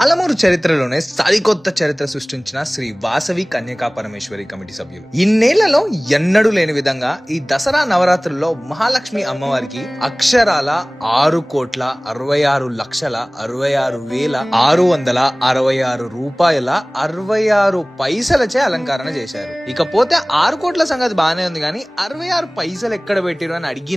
పాలమూరు చరిత్రలోనే సరికొత్త చరిత్ర సృష్టించిన శ్రీ వాసవి కన్యకా పరమేశ్వరి కమిటీ సభ్యులు. ఇన్నేళ్ళలో ఎన్నడూ లేని విధంగా ఈ దసరా నవరాత్రుల్లో మహాలక్ష్మి అమ్మవారికి అక్షరాల ఆరు కోట్ల అరవై ఆరు లక్షల అరవై ఆరు వేల ఆరు వందల అరవై ఆరు రూపాయల అరవై ఆరు పైసలచే అలంకరణ చేశారు. ఇకపోతే ఆరు కోట్ల సంగతి బాగానే ఉంది కానీ అరవై ఆరు పైసలు ఎక్కడ పెట్టిరు అని అడిగి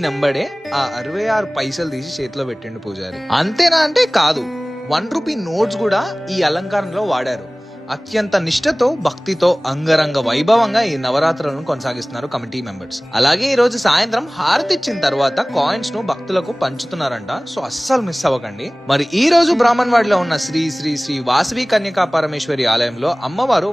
నంబడే ఆ అరవై ఆరు పైసలు తీసి చేతిలో పెట్టిండు పూజారి. అంతేనా అంటే కాదు. వన్ రూపీ నోట్స్ కూడా ఈ అలంకారంలో వాడారు. అత్యంత నిష్ఠతో భక్తితో అంగరంగ వైభవంగా ఈ నవరాత్రులను కొనసాగిస్తున్నారు కమిటీ మెంబర్స్. అలాగే ఈ రోజు సాయంత్రం హారతి ఇచ్చిన తర్వాత కాయిన్స్ను భక్తులకు పంచుతున్నారంట. సో అస్సలు మిస్ అవ్వకండి. మరి ఈ రోజు బ్రాహ్మణవాడిలో ఉన్న శ్రీ శ్రీ శ్రీ వాసవి కన్యకా పరమేశ్వరి ఆలయంలో అమ్మవారు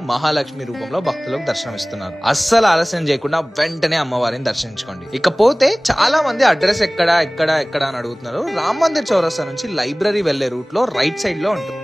మహాలక్ష్మి రూపంలో భక్తులకు దర్శనమిస్తున్నారు. అస్సలు ఆలస్యం చేయకుండా వెంటనే అమ్మవారిని దర్శించుకోండి. ఇకపోతే చాలా మంది అడ్రస్ ఎక్కడ ఎక్కడ ఎక్కడ అని అడుగుతున్నారు. రామ్ మందిర్ చౌరస్తా నుంచి లైబ్రరీ వెళ్ళే రూట్లో రైట్ సైడ్లో ఉంటుంది.